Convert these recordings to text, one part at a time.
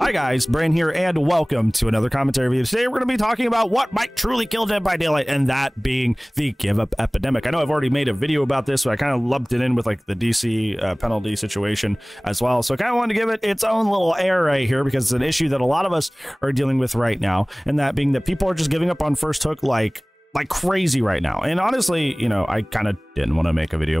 Hi guys, Brain here, and welcome to another commentary video. Today we're going to be talking about what might truly kill Dead by Daylight, and that being the give up epidemic. I know I've already made a video about this, but I kind of lumped it in with like the DC uh, penalty situation as well. So I kind of wanted to give it its own little air right here because it's an issue that a lot of us are dealing with right now, and that being that people are just giving up on First Hook like like crazy right now. And honestly, you know, I kind of didn't want to make a video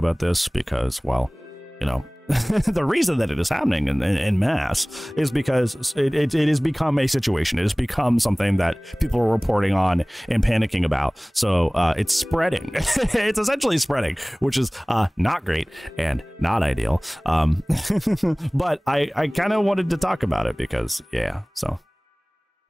about this because, well, you know, the reason that it is happening in, in, in mass is because it, it, it, has become a situation. It has become something that people are reporting on and panicking about. So uh, it's spreading. it's essentially spreading, which is uh, not great and not ideal. Um, but I, I kind of wanted to talk about it because, yeah, so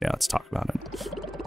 yeah, let's talk about it.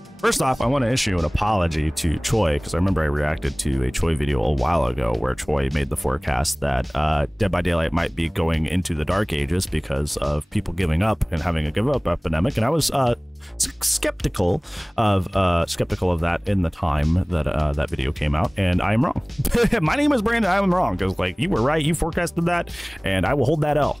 First off, I want to issue an apology to Choi because I remember I reacted to a Choi video a while ago where Choi made the forecast that uh, Dead by Daylight might be going into the dark ages because of people giving up and having a give up epidemic, and I was uh, skeptical of uh, skeptical of that in the time that uh, that video came out, and I am wrong. My name is Brandon. I am wrong because like you were right. You forecasted that, and I will hold that L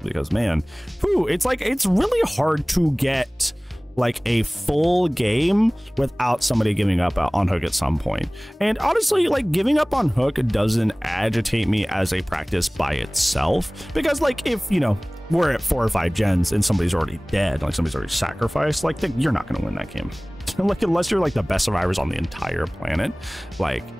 because man, whew, it's like it's really hard to get like a full game without somebody giving up on hook at some point. And honestly, like giving up on hook doesn't agitate me as a practice by itself because like if, you know, we're at four or five gens and somebody's already dead, like somebody's already sacrificed, like you're not going to win that game. like unless you're like the best survivors on the entire planet, like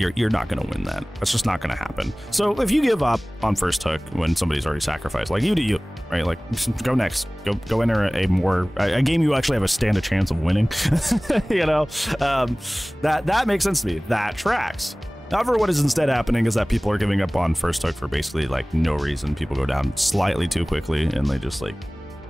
you're, you're not going to win that. That's just not going to happen. So if you give up on first hook when somebody's already sacrificed, like you do you, right? Like go next, go go enter a more a, game you actually have a stand a chance of winning. you know, um, that that makes sense to me. That tracks. However, what is instead happening is that people are giving up on first hook for basically like no reason. People go down slightly too quickly and they just like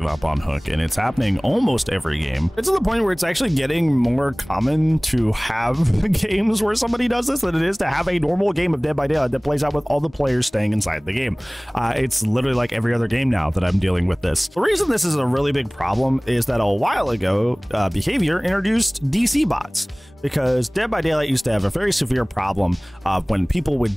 up on hook and it's happening almost every game. It's to the point where it's actually getting more common to have games where somebody does this than it is to have a normal game of dead by daylight that plays out with all the players staying inside the game. Uh, it's literally like every other game now that i'm dealing with this. The reason this is a really big problem is that a while ago uh, behavior introduced dc bots because Dead by Daylight used to have a very severe problem of when people would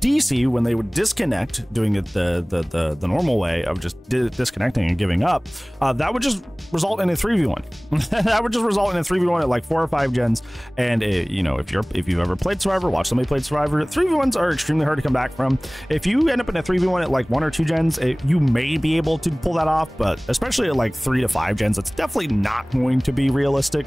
DC, when they would disconnect, doing it the the the, the normal way of just di disconnecting and giving up, uh, that would just result in a 3v1. that would just result in a 3v1 at like four or five gens. And it, you know, if you're if you've ever played Survivor, watch somebody play Survivor, 3v1s are extremely hard to come back from. If you end up in a 3v1 at like one or two gens, it, you may be able to pull that off, but especially at like three to five gens, it's definitely not going to be realistic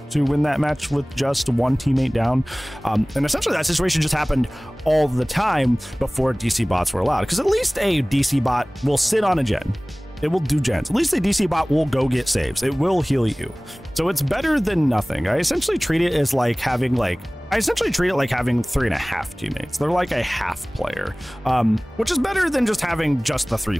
to win that match with just one teammate down. Um, and essentially, that situation just happened all the time before DC bots were allowed. Because at least a DC bot will sit on a gen. It will do gens. At least a DC bot will go get saves. It will heal you. So it's better than nothing. I essentially treat it as like having like I essentially treat it like having three and a half teammates. They're like a half player, um, which is better than just having just the three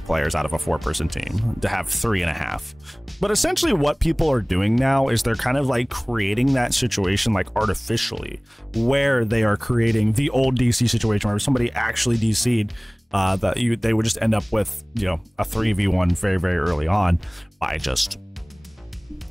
players out of a four person team to have three and a half. But essentially, what people are doing now is they're kind of like creating that situation like artificially, where they are creating the old DC situation where somebody actually DC'd uh, that you they would just end up with you know a 3v1 very very early on by just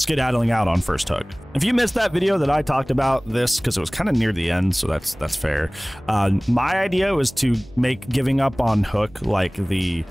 skedaddling out on first hook. If you missed that video that I talked about this, because it was kind of near the end, so that's that's fair. Uh, my idea was to make giving up on hook like the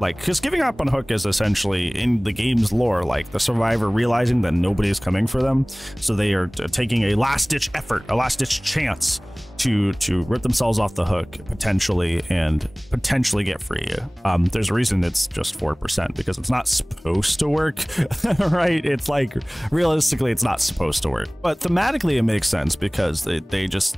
like because giving up on hook is essentially in the game's lore like the survivor realizing that nobody is coming for them so they are taking a last ditch effort a last ditch chance to to rip themselves off the hook potentially and potentially get free. Um, there's a reason it's just four percent because it's not supposed to work, right? It's like realistically, it's not supposed to work, but thematically it makes sense because they they just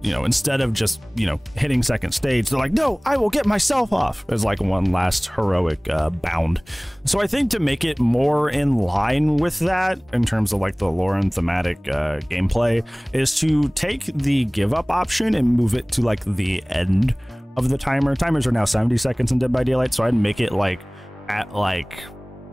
you know instead of just you know hitting second stage, they're like, no, I will get myself off as like one last heroic uh, bound. So I think to make it more in line with that in terms of like the lore and thematic uh, gameplay is to take the give up option and move it to like the end of the timer. Timers are now 70 seconds in Dead by Daylight, so I'd make it like at like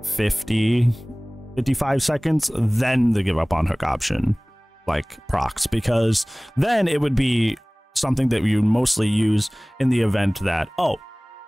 50, 55 seconds, then the give up on hook option like procs, because then it would be something that you mostly use in the event that, oh,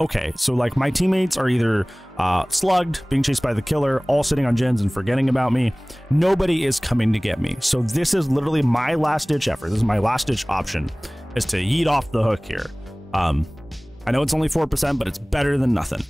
okay, so like my teammates are either uh, slugged, being chased by the killer, all sitting on gens and forgetting about me. Nobody is coming to get me. So this is literally my last ditch effort. This is my last ditch option is to yeet off the hook here. Um, I know it's only 4%, but it's better than nothing.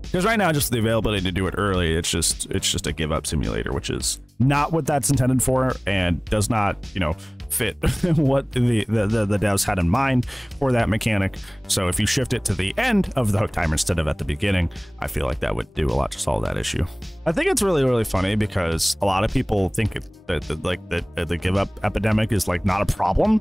Because right now, just the availability to do it early, it's just it's just a give up simulator, which is not what that's intended for, and does not you know fit what the, the, the, the, devs had in mind for that mechanic. So if you shift it to the end of the hook timer instead of at the beginning, I feel like that would do a lot to solve that issue. I think it's really, really funny because a lot of people think that, that like that the give up epidemic is like not a problem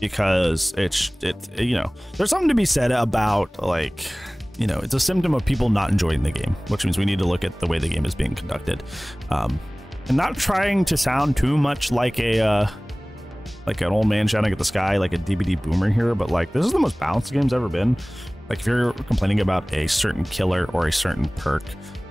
because it's, it, you know, there's something to be said about like, you know, it's a symptom of people not enjoying the game, which means we need to look at the way the game is being conducted. Um, and not trying to sound too much like a, uh, like an old man shouting at the sky, like a DBD boomer here, but like this is the most balanced game's ever been. Like if you're complaining about a certain killer or a certain perk,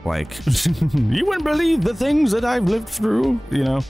like you wouldn't believe the things that I've lived through, you know.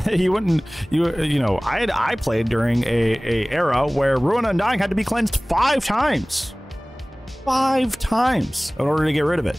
you wouldn't you you know I had I played during a, a era where Ruin Undying had to be cleansed five times. Five times in order to get rid of it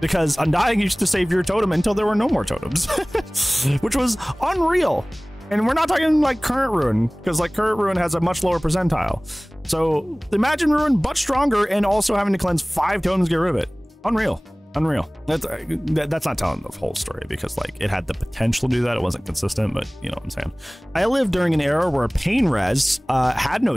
because Undying used to save your totem until there were no more totems, which was unreal. And we're not talking like current ruin, because like current ruin has a much lower percentile. So imagine ruin, but stronger, and also having to cleanse five totems to get rid of it. Unreal. Unreal. That's uh, that, that's not telling the whole story because like it had the potential to do that. It wasn't consistent, but you know what I'm saying. I lived during an era where pain res uh, had no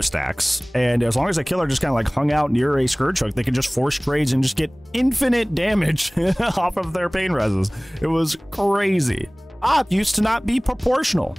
stacks, and as long as a killer just kind of like hung out near a scourge hook, they could just force trades and just get infinite damage off of their pain reses. It was crazy. Pop used to not be proportional.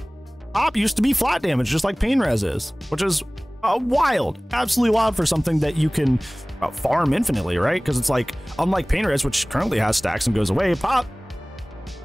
Pop used to be flat damage, just like Pain Res is, which is uh, wild, absolutely wild for something that you can uh, farm infinitely, right? Because it's like, unlike Pain Res, which currently has stacks and goes away, Pop,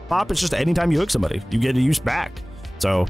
Pop is just anytime you hook somebody, you get a use back. So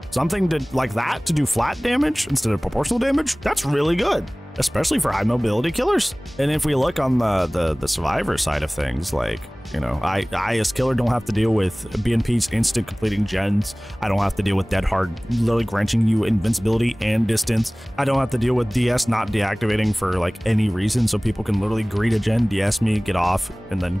something to like that to do flat damage instead of proportional damage, that's really good especially for high mobility killers. And if we look on the, the, the survivor side of things, like, you know, I, I as killer don't have to deal with BNP's instant completing gens. I don't have to deal with dead hard literally granting you invincibility and distance. I don't have to deal with DS not deactivating for like any reason. So people can literally greet a gen, DS me, get off, and then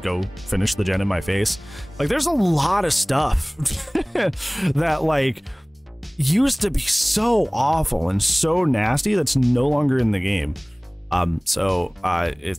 go finish the gen in my face. Like there's a lot of stuff that like used to be so awful and so nasty that's no longer in the game. Um, so uh, I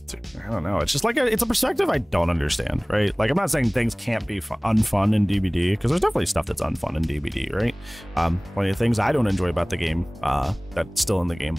don't know. It's just like a, it's a perspective I don't understand, right? Like I'm not saying things can't be fun, unfun in DBD because there's definitely stuff that's unfun in DBD, right? Um, plenty of things I don't enjoy about the game uh, that's still in the game,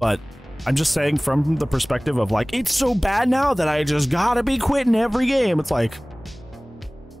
but I'm just saying from the perspective of like it's so bad now that I just gotta be quitting every game. It's like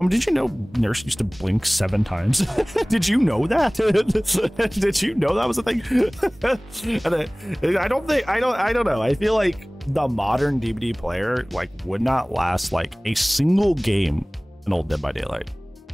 did you know Nurse used to blink seven times? did you know that? did you know that was a thing? I, I don't think I don't I don't know. I feel like the modern DBD player like would not last like a single game in old Dead by Daylight.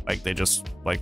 Like they just like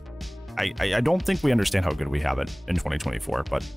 I I don't think we understand how good we have it in 2024. But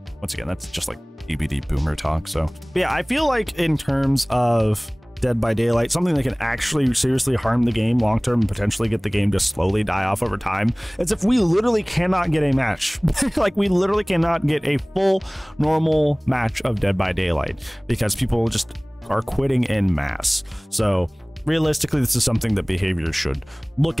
once again, that's just like DBD boomer talk. So but yeah, I feel like in terms of Dead by Daylight, something that can actually seriously harm the game long term and potentially get the game to slowly die off over time. As if we literally cannot get a match. like we literally cannot get a full normal match of Dead by Daylight because people just are quitting in mass. So realistically, this is something that behavior should look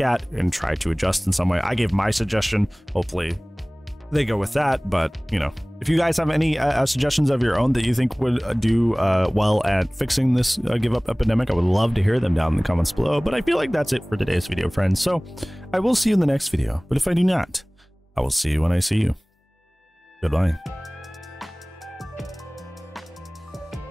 at and try to adjust in some way. I gave my suggestion. Hopefully they go with that. But, you know, if you guys have any uh, uh, suggestions of your own that you think would uh, do uh, well at fixing this uh, give up epidemic, I would love to hear them down in the comments below. But I feel like that's it for today's video, friends. So I will see you in the next video. But if I do not, I will see you when I see you. Goodbye.